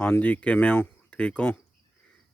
ਹਾਂਜੀ, ਕਿਵੇਂ ਹੋ? ਠੀਕ ਹੋ?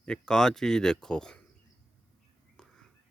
ਇੱਕ ਆਹ ਚੀਜ਼ ਦੇਖੋ।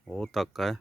ਉਹ ਤੱਕ ਹੈ।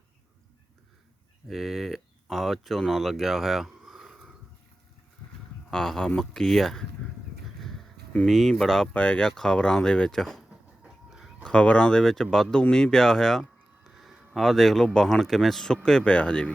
ਇਹ ਆ ਝੋਨਾ ਲੱਗਿਆ ਹੋਇਆ। ਆਹਾ, ਮੱਕੀ ਹੈ। ਮੀਂਹ ਬੜਾ ਪੈ ਗਿਆ ਖਬਰਾਂ ਦੇ ਵਿੱਚ। ਖਬਰਾਂ ਦੇ ਵਿੱਚ ਵਾਧੂ ਮੀਂਹ ਪਿਆ ਹੋਇਆ। ਆਹ ਦੇਖ ਲਓ ਬਾਹਣ ਕਿਵੇਂ ਸੁੱਕੇ ਪਿਆ ਹਜੇ ਵੀ।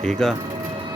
ਠੀਕ ਆ।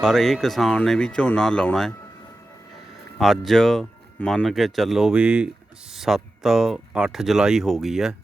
ਪਰ ਇਹ ਕਿਸਾਨ ਨੇ ਵੀ ਝੋਨਾ ਲਾਉਣਾ ਹੈ। ਅੱਜ ਮੰਨ ਕੇ ਚੱਲੋ ਵੀ 7 8 ਜੁਲਾਈ ਹੋ ਗਈ ਹੈ।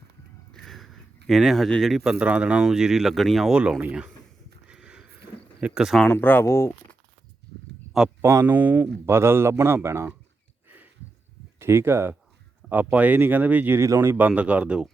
ਇਹਨੇ ਹਜੇ ਜਿਹੜੀ 15 ਦਿਨਾਂ ਨੂੰ ਜੀਰੀ ਲੱਗਣੀ ਆ, ਉਹ ਲਾਉਣੀ ਆ। ਇਹ ਕਿਸਾਨ ਭਰਾਵੋ, ਆਪਾਂ ਨੂੰ ਬਦਲ ਲੱਭਣਾ ਪੈਣਾ। ਠੀਕ ਹੈ ਆਪਾਂ ਇਹ ਨਹੀਂ ਕਹਿੰਦੇ ਵੀ ਜੀਰੀ ਲਾਉਣੀ ਬੰਦ ਕਰ ਦਿਓ।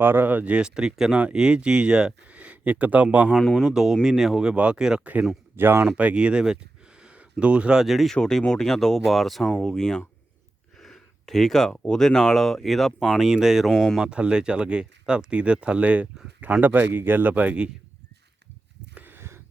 ਪਰ ਜਿਸ ਤਰੀਕੇ ਨਾਲ ਇਹ ਚੀਜ਼ ਹੈ, ਇੱਕ ਤਾਂ ਬਾਹਾਂ ਨੂੰ ਇਹਨੂੰ 2 ਮਹੀਨੇ ਹੋ ਗਏ ਬਾਹ ਕੇ ਰੱਖੇ ਨੂੰ, ਜਾਨ ਪੈ ਗਈ ਇਹਦੇ ਵਿੱਚ। ਦੂਸਰਾ, ਜਿਹੜੀ ਛੋਟੀ ਮੋਟੀਆਂ ਦੋ ਬਾਰਸਾਂ ਹੋ ਗਈਆਂ ਠੀਕ ਆ, ਉਹਦੇ ਨਾਲ ਇਹਦਾ ਪਾਣੀ ਦੇ ਰੋਮ ਥੱਲੇ ਚੱਲ ਗਏ, ਧਰਤੀ ਦੇ ਥੱਲੇ ਠੰਡ ਪੈ ਗਈ, ਗਿੱਲ ਪੈ ਗਈ।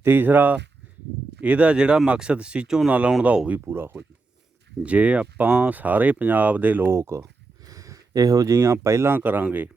ਤੀਸਰਾ, ਇਹਦਾ ਜਿਹੜਾ ਮਕਸਦ ਸੀ ਝੋਨਾ ਲਾਉਣ ਦਾ, ਉਹ ਵੀ ਪੂਰਾ ਹੋ ਜੂ। ਜੇ ਆਪਾਂ ਸਾਰੇ ਪੰਜਾਬ ਦੇ ਲੋਕ ਇਹੋ ਜਿਹੀਆਂ ਪਹਿਲਾਂ ਕਰਾਂਗੇ,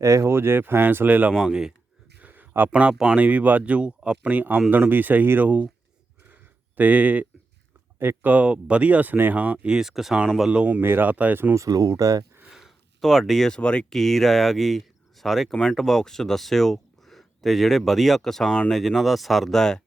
ਇਹੋ ਜਿਹੇ ਫੈਸਲੇ ਲਵਾਂਗੇ, ਆਪਣਾ ਪਾਣੀ ਵੀ ਬਾਜੂ ਆਪਣੀ ਆਮਦਨ ਵੀ ਸਹੀ ਰਹੂ, ਤੇ ਇੱਕ ਵਧੀਆ ਸੁਨੇਹਾ ਇਸ ਕਿਸਾਨ ਵੱਲੋਂ, ਮੇਰਾ ਤਾਂ ਇਸ ਨੂੰ ਸਲੂਟ ਹੈ। ਤੁਹਾਡੀ ਇਸ ਬਾਰੇ ਕੀ ਰਾਏ ਹੈਗੀ? ਸਾਰੇ ਕਮੈਂਟ ਬਾਕਸ 'ਚ ਦੱਸਿਓ ਤੇ ਜਿਹੜੇ ਵਧੀਆ ਕਿਸਾਨ ਨੇ, ਜਿਨ੍ਹਾਂ ਦਾ ਸਰਦਾ ਹੈ,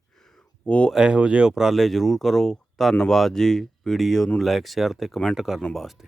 ਉਹ ਇਹੋ ਜਿਹੇ ਉਪਰਾਲੇ ਜ਼ਰੂਰ ਕਰੋ। ਧੰਨਵਾਦ ਜੀ। ਵੀਡੀਓ ਨੂੰ ਲਾਈਕ, ਸ਼ੇਅਰ ਤੇ ਕਮੈਂਟ ਕਰਨ ਵਾਸਤੇ।